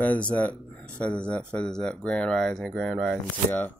Feathers up, feathers up, feathers up. Grand rising, grand rising to y'all.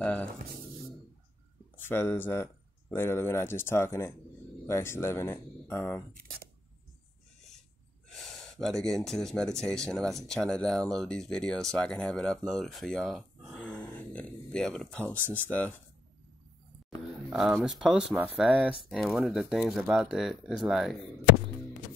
Uh, feathers up. Literally, we're not just talking it, we're actually living it. Um, about to get into this meditation. About to try to download these videos so I can have it uploaded for y'all. and Be able to post and stuff. Um, it's post my fast, and one of the things about that is like,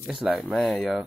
it's like, man, yo,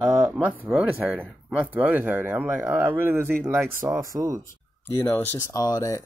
uh, my throat is hurting. My throat is hurting. I'm like, I really was eating like soft foods. You know, it's just all that.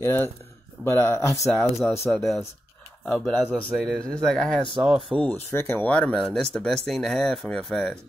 You know, but uh, I'm sorry, I was on something else. Uh, but I was gonna say this. It's like I had soft foods, freaking watermelon. That's the best thing to have from your fast.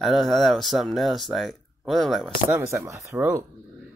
I know that was something else. Like, well, like my stomach's like my throat.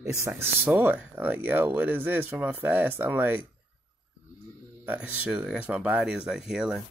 It's like sore. I'm like, yo, what is this from my fast? I'm like, uh, shoot, I guess my body is like healing.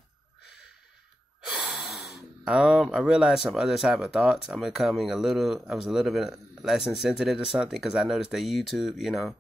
Um, I realized some other type of thoughts. I'm becoming a little. I was a little bit less insensitive to something because I noticed that YouTube, you know,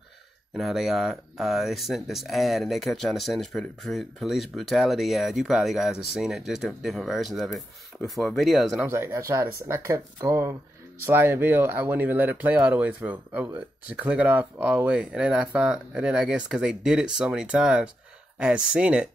you know how they are. Uh, they sent this ad and they kept trying to send this police brutality ad. You probably guys have seen it, just different versions of it before videos. And I was like, I tried to, and I kept going sliding the video. I wouldn't even let it play all the way through. I to click it off all the way, and then I found, and then I guess because they did it so many times, I had seen it,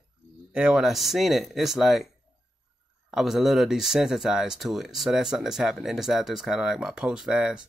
and when I seen it, it's like I was a little desensitized to it. So that's something that's happened. And this after is kind of like my post fast.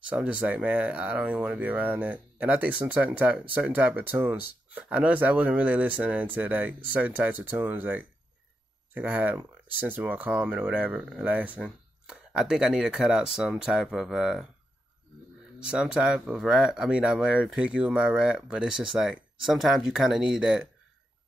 So I'm just like, man, I don't even want to be around that. And I think some certain type, certain type of tunes. I noticed I wasn't really listening to like certain types of tunes. Like, I think I had sense of more calming or whatever, relaxing. I think I need to cut out some type of uh, some type of rap. I mean, I'm very picky with my rap, but it's just like sometimes you kind of need that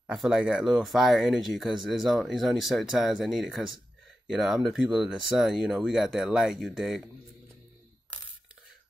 I feel like that little fire energy because there's only, there's only certain times I need it because, you know, I'm the people of the sun. You know, we got that light, you dig.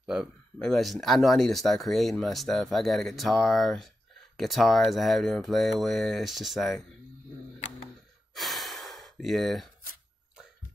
But maybe I just, I know I need to start creating my stuff. I got a guitar, guitars I haven't even played with. It's just like, yeah,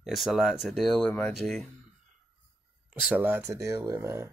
it's a lot to deal with, my G. It's a lot to deal with, man.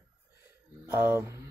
Um,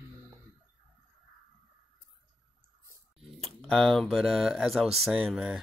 Um, but uh, as I was saying, man,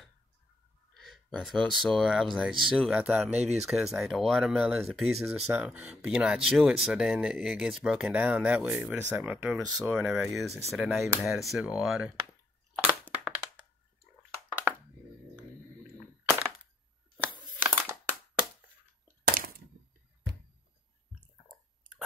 my throat sore. I was like, shoot. I thought maybe it's because like the watermelons, the pieces or something. But you know, I chew it, so then it, it gets broken down that way. But it's like my throat is sore whenever I use it. So then I even had a sip of water.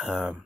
Um,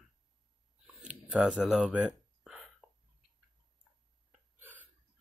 felt a little bit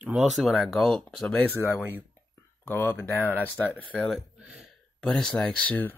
mostly when I gulp. So basically, like when you go up and down, I start to feel it. But it's like, shoot,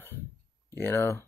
you know.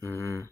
Hmm.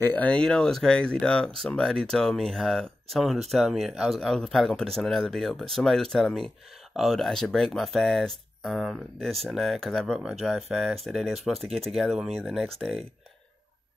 and you know what's crazy, dog? Somebody told me how. Someone was telling me I was I was probably gonna put this in another video, but somebody was telling me, oh, I should break my fast, um, this and that, because I broke my dry fast, and then they're supposed to get together with me the next day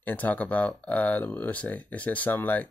and talk about uh let's say it says something like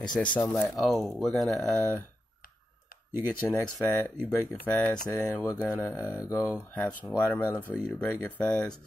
it says something like oh we're gonna uh you get your next fast you break your fast and then we're gonna uh, go have some watermelon for you to break your fast.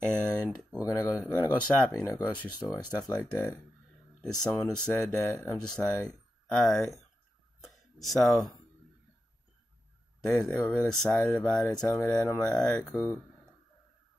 And we're gonna go we're gonna go shopping you know grocery store and stuff like that. There's someone who said that. I'm just like all right so they, they were really excited about it telling me that and i'm like all right cool.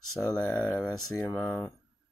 So like whatever i see you tomorrow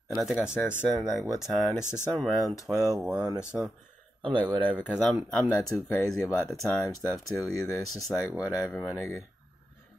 and I think I said seven, like what time? They said something around 12, 1 or something. I'm like, whatever, because I'm, I'm not too crazy about the time stuff too either. It's just like, whatever, my nigga.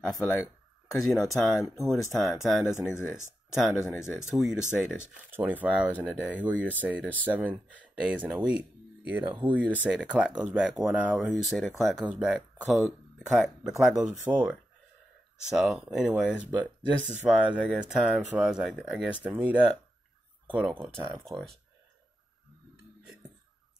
I feel like, because, you know, time, who is time? Time doesn't exist. Time doesn't exist. Who are you to say there's 24 hours in a day? Who are you to say there's seven days in a week? You know, who are you to say the clock goes back one hour? Who you say the clock goes back, close, the clock, the clock goes forward? So, anyways, but just as far as, I guess, time, as far as, like, I guess, to meet up, quote unquote time, of course.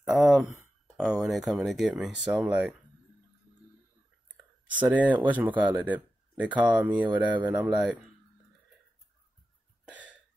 Um, oh, when they coming to get me, so I'm like, so then what you call it? They they call me or whatever, and I'm like,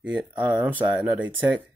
yeah, oh, I'm sorry, no, they text,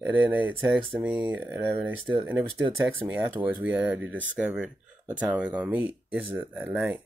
and then they texted me, whatever, and they still, and they were still texting me afterwards. We had already discovered what time we are gonna meet. Is at night,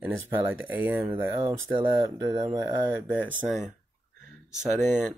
and it's probably like the AM. They're like, oh, I'm still up. I'm like, all right, bet, same. So then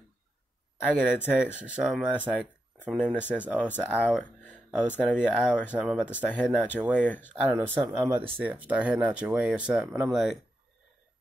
I get a text or something else like from them that says, "Oh, it's an hour." oh, it's gonna be an hour or something. I'm about to start heading out your way. I don't know something. I'm about to start heading out your way or something. And I'm like,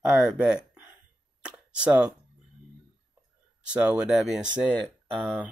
all right, bet. So, so with that being said, um,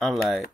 I'm like,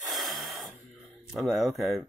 I'm like, okay.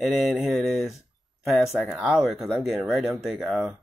And then here it is, past like an hour, because I'm getting ready. I'm thinking, oh,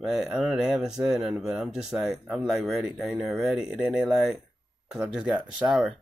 man, I don't know, they haven't said nothing, but I'm just like, I'm like ready. They ain't there ready. And then they like, because I've just got a shower.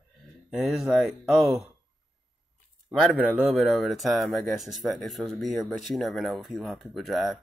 And it's like, oh, might have been a little bit over the time, I guess, expect they're supposed to be here, but you never know with people how people drive.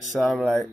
So I'm like,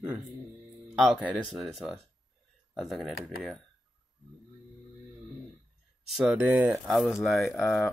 Hmm. Oh, okay, this is what this was. I was looking at the video. So then I was like, uh,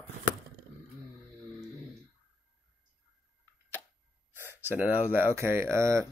so then I was like, okay, uh,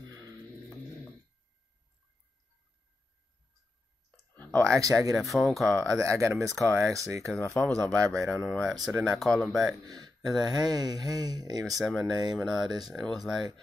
oh, actually, I get a phone call. I, I got a missed call actually because my phone was on vibrate. I don't know why. So then I call him back. And like, hey, hey, and even said my name and all this, and it was like,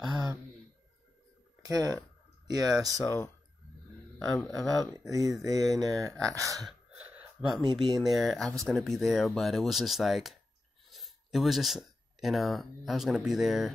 uh, can't. Yeah, so um, about me being there, I, about me being there, I was gonna be there, but it was just like, it was just you know, I was gonna be there.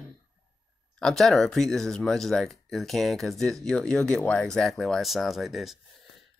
I'm trying to repeat this as much as I can because this you'll you'll get why exactly why it sounds like this.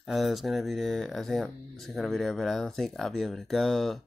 I was gonna be there. I think I'm gonna be there, but I don't think I'll be able to go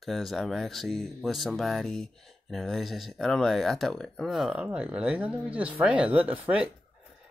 because I'm actually with somebody in a relationship. And I'm like, I thought we, I'm, not, I'm like, relationship? We just friends. What the frick?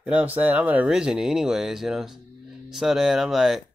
You know what I'm saying? I'm an original anyways, you know. So then I'm like,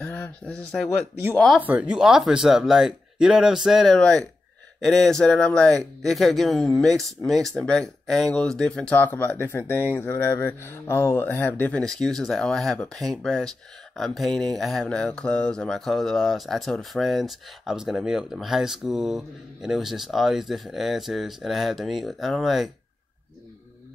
it's just like what you offered. You offered something like you know what I'm saying? And like it is. So then I'm like, they kept giving me mixed, mixed and back angles, different talk about different things or whatever. Oh, I have different excuses like, oh, I have a paintbrush. I'm painting. I have no clothes, and my clothes are lost. I told the friends I was gonna meet up with them in high school, and it was just all these different answers, and I had to meet with. And I'm like,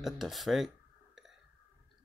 what the frick?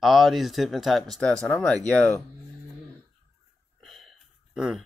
All these different type of stuff. And I'm like, yo. Mm.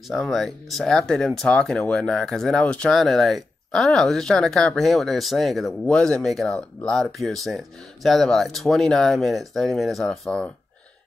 So I'm like, so after them talking and whatnot, because then I was trying to like, I don't know, I was just trying to comprehend what they were saying because it wasn't making a lot of pure sense. So I was about like 29 minutes, 30 minutes on the phone.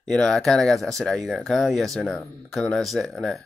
You know, I kind of got, I said, are you going to come? Yes or no? Because when I said, when I,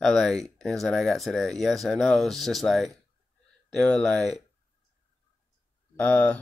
I like, and then I got to that yes or no, it's just like, they were like, uh,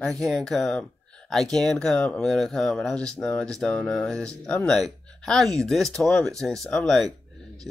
I can't come. I can come. I'm gonna come, but I was just no. I just don't know. I just I'm like, how are you this torn between? I'm like,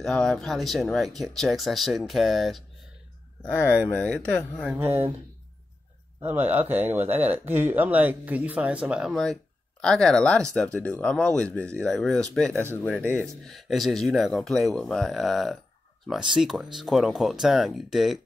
oh, I probably shouldn't write checks. I shouldn't cash. All right, man. Get the all right, man. I'm like, okay. Anyways, I gotta. I'm like, could you find somebody? I'm like, I got a lot of stuff to do. I'm always busy. Like real spit. That's just what it is. It's just you're not gonna play with my uh my sequence, quote unquote time. You dig?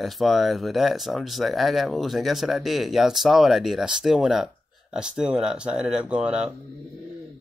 As far as with that. So I'm just like, I got moves. And guess what I did? Y'all saw what I did. I still went out. I still went out. So I ended up going out.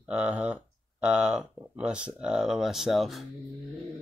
Uh-huh. Uh uh by myself.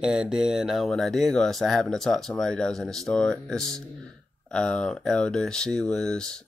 And then uh, when I did go outside, I happened to talk to somebody that was in the store. This um, elder, she was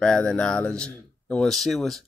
rather knowledgeable. Well, she was,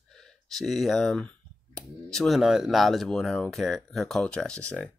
she um, she wasn't knowledgeable in her own care, her culture, I should say.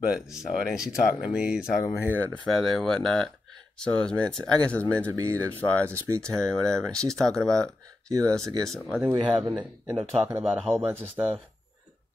But so then she talked to me, talking to here the feather and whatnot. So it's meant to, I guess it's meant to be as far as to speak to her and whatever. And she's talking about, she wants to get some, I think we having end up talking about a whole bunch of stuff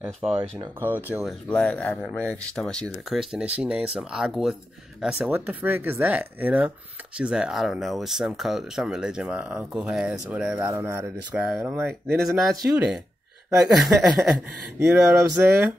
as far as, you know, culture, was black, African American. She's talking about she was a Christian and she named some Agua. I said, what the frick is that? You know? She's like, I don't know. It's some culture, some religion my uncle has or whatever. I don't know how to describe it. I'm like, then it's not you then. Like, you know what I'm saying?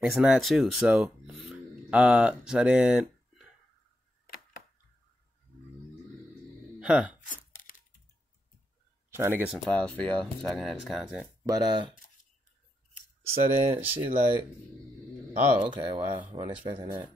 It's not you. So, uh, so then Huh. Trying to get some files for y'all so I can have this content. But uh so then she like Oh, okay, wow. I wasn't expecting that.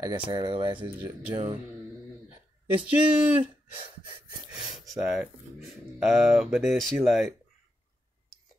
I guess I gotta go back to June. It's June. Sorry. Uh, but then she like,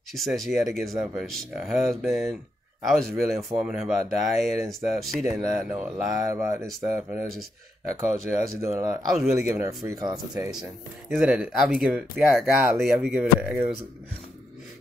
she said she had to get something for her husband. I was really informing her about diet and stuff. She did not know a lot about this stuff, and it was just that culture. I was just doing a lot. I was really giving her a free consultation. Is it? I be giving, God, golly, I be giving her, I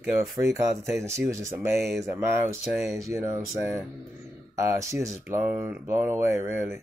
give her, a free consultation. She was just amazed. Her mind was changed. You know what I'm saying? Uh, she was just blown blown away, really.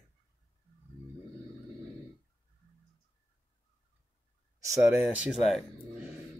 So then she's like,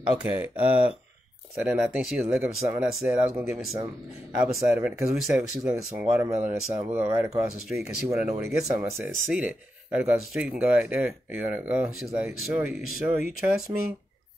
okay, uh, so then I think she was looking for something. I said I was gonna get me some apple cider because we said she's gonna get some watermelon or something. We'll go right across the street because she wanted to know where to get something. I said, seated right across the street. You can go right there. You gonna go? She's like, sure, you sure you trust me?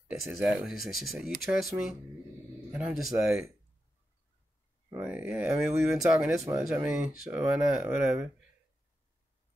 That's exactly what she said. She said, you trust me? And I'm just like, like, yeah. I mean, we've been talking this much. I mean, sure, why not? Whatever.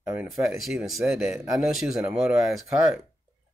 I mean, the fact that she even said that. I know she was in a motorized cart,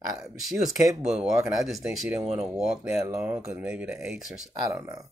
I, she was capable of walking. I just think she didn't want to walk that long because maybe the aches or I don't know,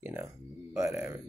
you know, whatever.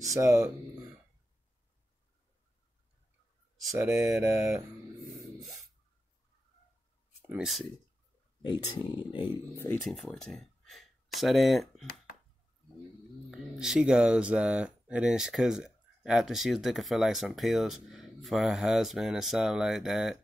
So, so then, uh, let me see, 18, 8, 18, 14. So then, she goes, uh, and then because after she was looking for like some pills for her husband or something like that.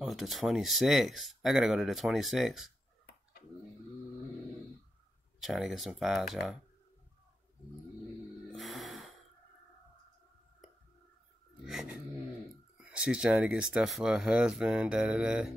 Oh, the 26th. I gotta go to the 26th. Trying to get some files, y'all. She's trying to get stuff for her husband, da da da.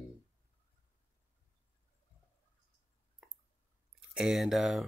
And uh,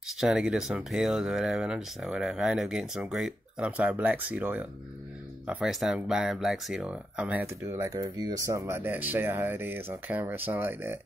she's trying to get her some pills or whatever. And I'm just like, whatever. I end up getting some great I'm sorry, black seed oil. Mm. My first time buying black seed oil. I'm gonna have to do like a review or something like that, show you how it is on camera or something like that.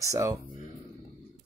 So mm.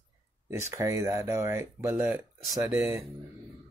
it's crazy, I know, right? But look, so then,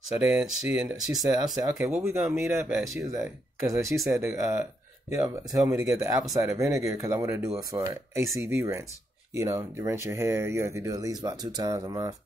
so then she and she said, I said, okay, what we gonna meet up at? She was like, because she said, the, uh, yeah, tell me to get the apple cider vinegar because I want to do it for ACV rinse. You know, to rinse your hair, you have to do at least about two times a month.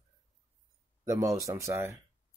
The most, I'm sorry.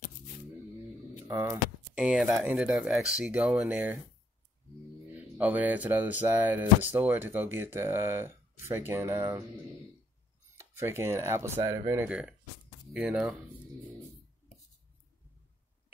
Mm. Um, and I ended up actually going there over there to the other side of the store to go get the uh, freaking um, freaking apple cider vinegar, you know.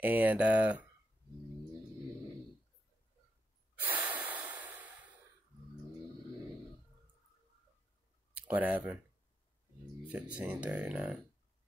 And uh, what happened? Fifteen thirty nine,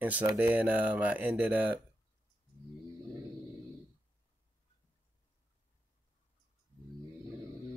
and so then um, I ended up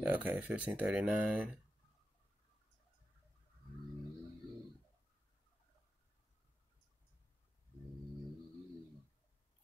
Okay, 1539.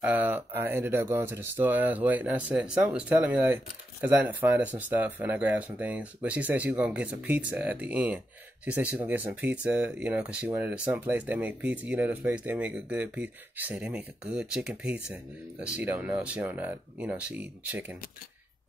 Uh, I ended up going to the store I was waiting. I said, someone was telling me like, cause I ended up finding some stuff and I grabbed some things. But she said she was gonna get some pizza at the end. She said she's gonna get some pizza, you know, cause she wanted to some place they make pizza. You know, the place they make a good pizza. She said they make a good chicken pizza. Cause she don't know, she don't know, you know, she eating chicken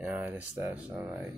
and all this stuff. So I'm like,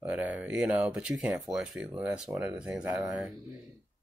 whatever, you know. But you can't force people. That's one of the things I learned.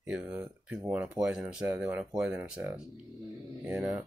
If people want to poison themselves, they want to poison themselves. You know.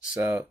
So.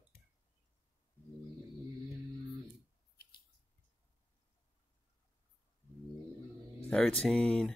Thirteen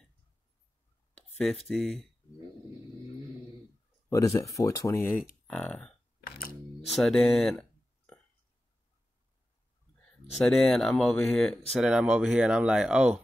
fifty. What is it? Four twenty eight. Uh so then so then I'm over here. So then I'm over here, and I'm like, oh.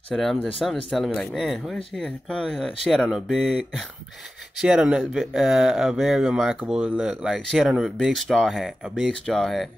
So then I'm just something's telling me like, man, where is she? At? Probably uh, she had on a big, she had on a, uh, a very remarkable look. Like she had on a big straw hat, a big straw hat.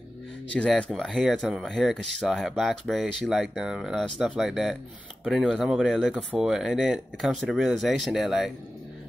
She was asking about hair, telling me about hair because she saw I had box braids. She liked them and uh, stuff like that. But anyways, I'm over there looking for it, and then it comes to the realization that like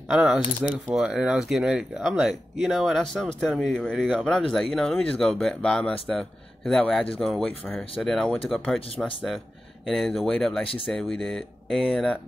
I don't know. I was just looking for it, and I was getting ready. I'm like, you know what? Someone's telling me ready to go, but I'm just like, you know, let me just go buy my stuff, cause that way I just go and wait for her. So then I went to go purchase my stuff, and then to wait up like she said we did, and I,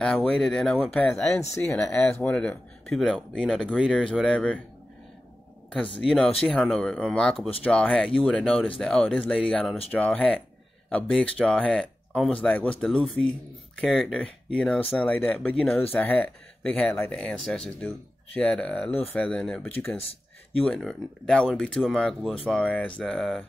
I waited and I went past. I didn't see her, and I asked one of the people that you know the greeters, whatever, cause you know she had on a remarkable straw hat. You would have noticed that. Oh, this lady got on a straw hat, a big straw hat, almost like what's the Luffy character, you know, something like that. But you know, it's her hat big hat like the ancestors do. She had a, little feather in it, but you can you wouldn't that wouldn't be too remarkable as far as the uh,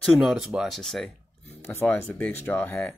too noticeable, I should say, as far as the big straw hat.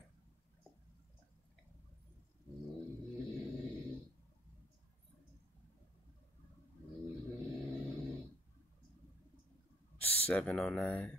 Seven oh nine.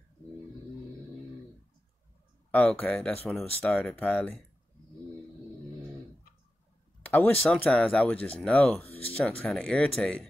Okay, that's when it was started, probably. I wish sometimes I would just know. This chunk's kind of irritating.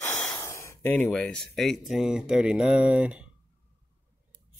Anyways, 1839,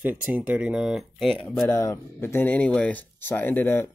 1539. But, um, but then, anyways, so I ended up,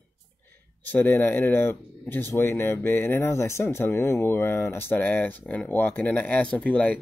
so then I ended up just waiting there a bit. And then I was like, something telling me, let me move around. I started asking and walking. And I asked some people, like,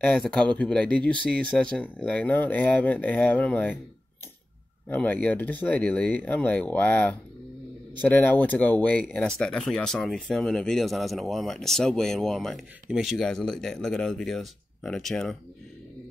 asked a couple of people, like, did you see such and like, no, they haven't, they haven't. I'm like, I'm like, yo, did this lady leave? I'm like, wow. So then I went to go wait, and I started. That's when y'all saw me filming the videos. And I was in the Walmart, the Subway in Walmart. You make sure you guys look that look at those videos on the channel.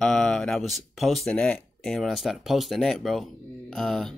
Uh, and I was posting that, and when I started posting that, bro, uh,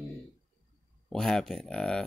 what happened? Uh.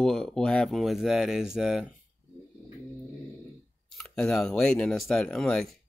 What happened with that is that as I was waiting and I started, I'm like,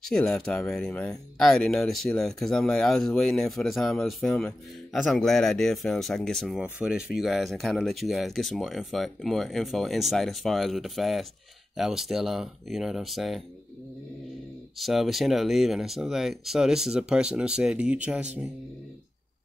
she left already, man. I already know that she left because I'm like, I was just waiting there for the time I was filming. That's I'm glad I did film so I can get some more footage for you guys and kind of let you guys get some more info, more info, insight as far as with the fast that was still on. You know what I'm saying? So, but she ended up leaving, and so I was like, so this is a person who said, "Do you trust me?"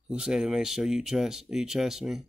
Who said to make sure you trust you trust me?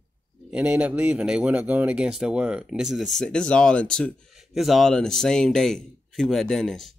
And they end up leaving. They went up going against their word. And this is a, this is all in two. This is all in the same day. People had done this.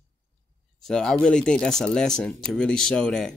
So I really think that's a lesson to really show that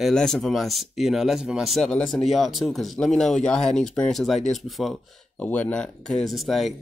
a lesson for my you know a lesson for myself, a lesson to y'all too. Cause let me know if y'all had any experiences like this before or whatnot. Cause it's like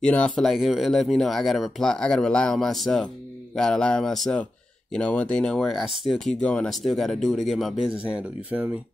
you know I feel like it, it let me know I gotta reply. I gotta rely on myself. Gotta rely on myself. You know, one thing don't work. I still keep going. I still gotta do to get my business handled. You feel me?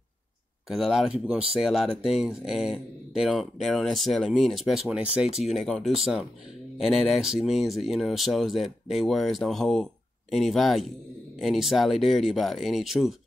Because a lot of people gonna say a lot of things and they don't they don't necessarily mean it, especially when they say to you and they gonna do something. And that actually means that, you know, shows that their words don't hold any value, any solidarity about it, any truth.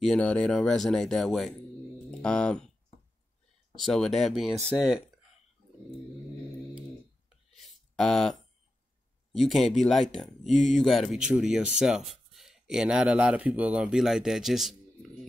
You know, they don't resonate that way. Um so with that being said, uh you can't be like them. You you gotta be true to yourself. And not a lot of people are gonna be like that just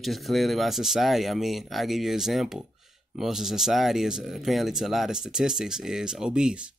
just clearly by society. I mean, I give you an example. Most of society is apparently to a lot of statistics is obese.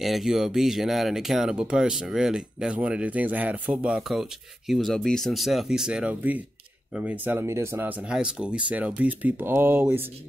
And if you're obese, you're not an accountable person, really. That's one of the things I had a football coach. He was obese himself. He said obese. remember him telling me this when I was in high school. He said obese people always,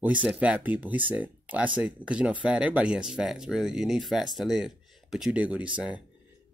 well, he said fat people. He said, well, I say, because you know, fat, everybody has fats, really. You need fats to live. But you dig what he's saying.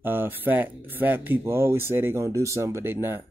Uh, fat, fat people always say they're going to do something, but they're not.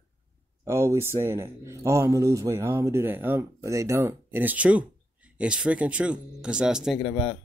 Always saying that. Oh, I'm gonna lose weight. Oh, I'm gonna do that. Um, but they don't, and it's true. It's freaking true. Cause I was thinking about,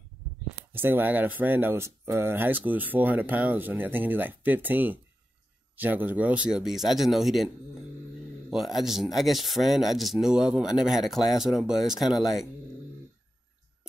I was thinking about. I got a friend that was uh, in high school. He was 400 pounds, and I think he was like 15. Junk was grossly obese. I just know he didn't. Well, I just, I guess friend. I just knew of him. I never had a class with him, but it's kind of like,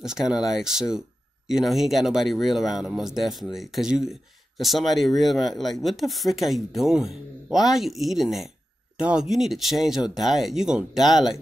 it's kind of like, shoot, you know, he ain't got nobody real around him, most definitely. Cause you, cause somebody real around, like, what the frick are you doing? Why are you eating that? Dog, you need to change your diet. You're gonna die like.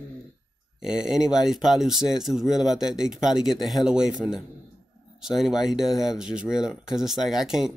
Anybody's probably who says who's real about that, they could probably get the hell away from them. So anybody he does have is just real, because it's like I can't,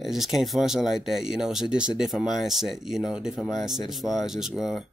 I just can't function like that, you know. So just a different mindset, you know, different mindset as far as just growing,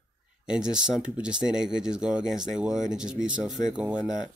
and just some people just think they could just go against their word and just be so fickle and whatnot,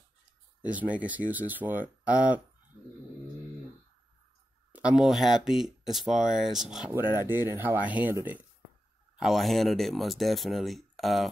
just make excuses for it. Uh, I'm more happy as far as what I did and how I handled it how I handled it most definitely. Uh,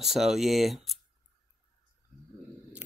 so yeah.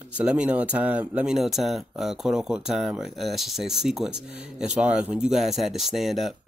So let me know a time. Let me know a time, uh, quote unquote time, or uh, I should say sequence, as far as when you guys had to stand up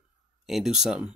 and do something,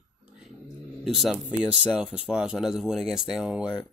do something for yourself, as far as when others went against their own word.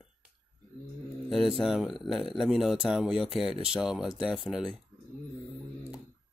Let a time. Let, let me know a time where your character showed most definitely,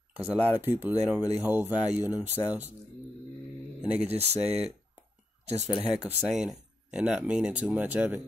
because a lot of people they don't really hold value in themselves they could just say it just for the heck of saying it and not meaning too much of it.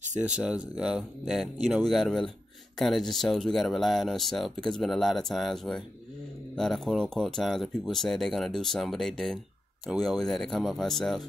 Still shows uh, that you know we gotta really kind of just shows we gotta rely on ourselves because there's been a lot of times where a lot of quote unquote times where people said they're gonna do something but they didn't, and we always had to come up ourselves.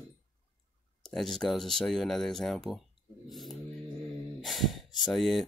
That just goes to show you another example. So yeah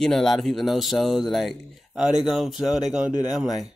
you know, a lot of people know shows like, oh, they gonna show, they gonna do that. I'm like,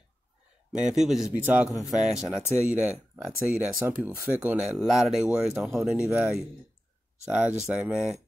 Man, people just be talking for fashion. I tell you that. I tell you that some people fickle and that a lot of their words don't hold any value. So I just say, man,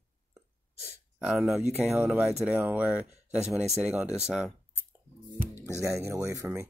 I don't know. You can't hold nobody to their own word, especially when they say they're gonna do something. This guy get away from me.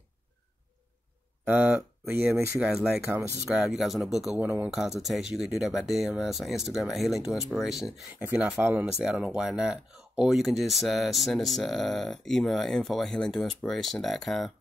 Uh, but yeah, make sure you guys like, comment, subscribe. You guys want to book a one-on-one consultation, you can do that by DM us on Instagram at Healing Through Inspiration. If you're not following us, I don't know why not. Or you can just uh, send us an uh, email at info at healingthroughinspiration.com.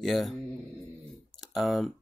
Yeah. Um,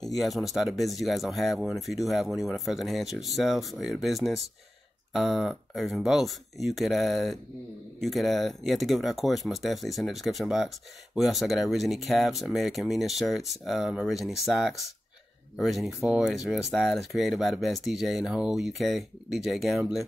you guys want to start a business, you guys don't have one. If you do have one, you want to further enhance yourself or your business, uh, or even both, you could uh, you could uh, you have to give it our course most definitely. It's in the description box. We also got Origine caps, American Meaning shirts, um, Origine socks, Originally Ford. It's real stylish, created by the best DJ in the whole UK, DJ Gambler.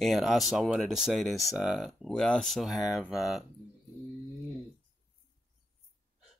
And also, I wanted to say this. Uh, we also have uh,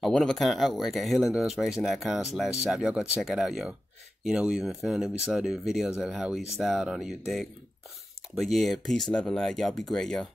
one of a kind artwork at healingthrough slash shop. Y'all go check it out, yo. You know, we've been filming, we saw the videos of how we styled on the you Dick. But yeah, peace, love, and light. Y'all be great, y'all.